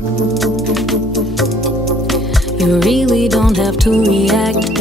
You really don't have to react.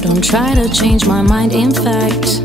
Don't try to change my mind, in fact.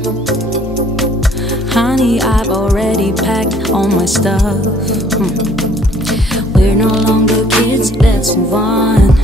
Honey, I've already packed all my stuff. Hmm. We're no longer kids, let's move on.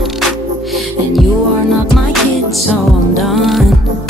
And you are not my kid, so I'm done.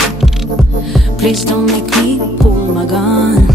Please don't make me pull my gun.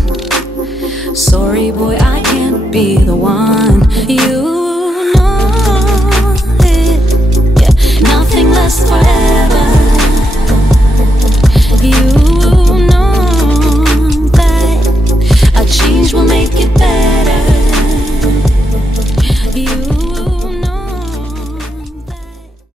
Sorry, boy, I can't be the one. You